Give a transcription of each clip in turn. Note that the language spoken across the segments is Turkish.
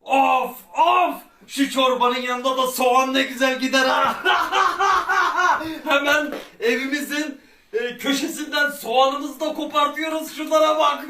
Of of! Şu çorbanın yanında da soğan ne güzel gider ha. Hemen evimizin e, köşesinden soğanımızı da kopartıyoruz. Şunlara bak.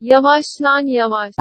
Yavaş lan yavaş.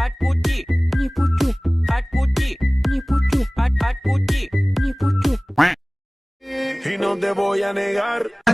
At Gucci, ni puchu. At Gucci, ni puchu. At at Gucci, ni puchu. Y no te voy a negar.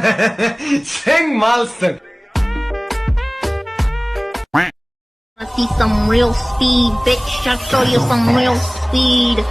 I see some real speed, bitch. I'll show you some real speed.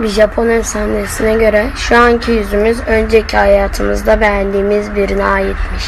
Bir Japon efsanesine göre şu anki yüzümüz önceki hayatımızda beğendiğimiz birine aitmiş.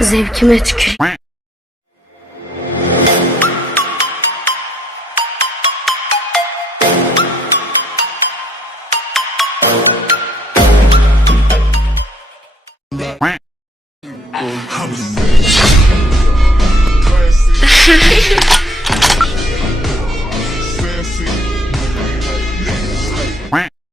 Zevkime tükür.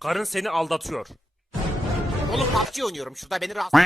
Karın seni aldatıyor. Oğlum PUBG oynuyorum şurada beni rahatsız.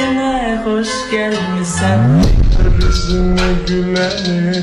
Şehrine hoş gelmişsen Yüzüme güleni.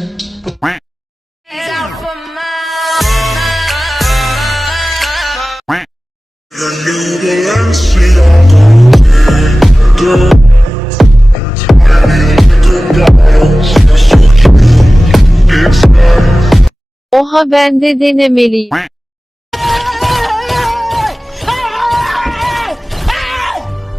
Gönlüm dolan siyahım.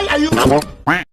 Ben de denemeliyim.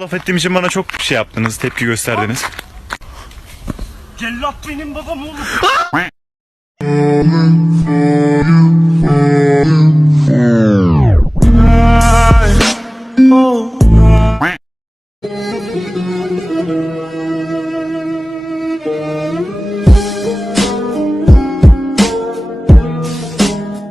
Laf ettiğim için bana çok şey yaptınız, tepki gösterdiniz. Cellat benim babam oğlum.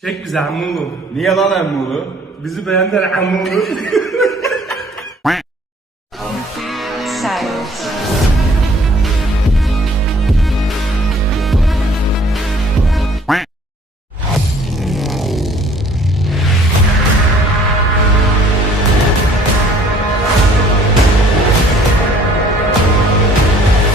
Çek bizi Ammulu. Niye lan Ammulu? Bizi beğendiler Ammulu.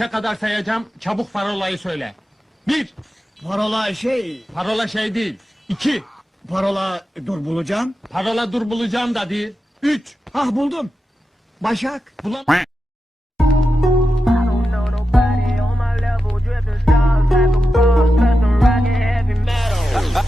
Üçe kadar sayacağım. Çabuk parolayı söyle. Bir. Parola şey, Parola şey değil. İki. parola dur bulacağım. Parola dur bulacağım da değil. Üç. Hah buldum. Başak. Bulam.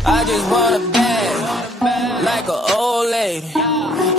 I just want a bag Like a old lady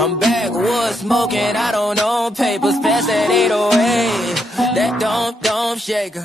I'm backwood smoking I don't own papers Pass that 808 That don't, don't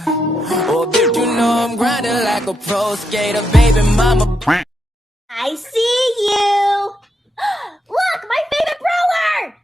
Oh bitch you know I'm grinding like a pro skater Baby mama I see you. Look, my favorite brawler.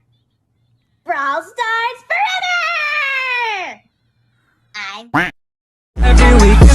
Brawl Stars forever. I'm Every week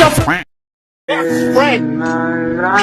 nerede çarşaf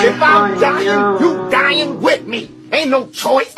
If I'm dying, you dying with me. Ain't no choice.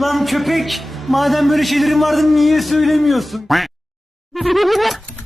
Lan köpek. Madem böyle şeylerin vardı niye söylemiyorsun?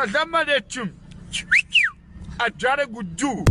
sadamadɛ tum a jara gudu.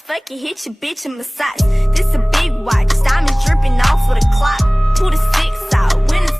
Stops fucking hit your bitch in massage. This a big watch. Diamonds dripping off of the clock. Two to six out. When it's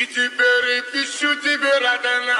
И теперь пищу тебе родная.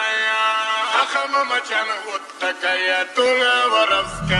Ах, мама, вот такая тула воровская.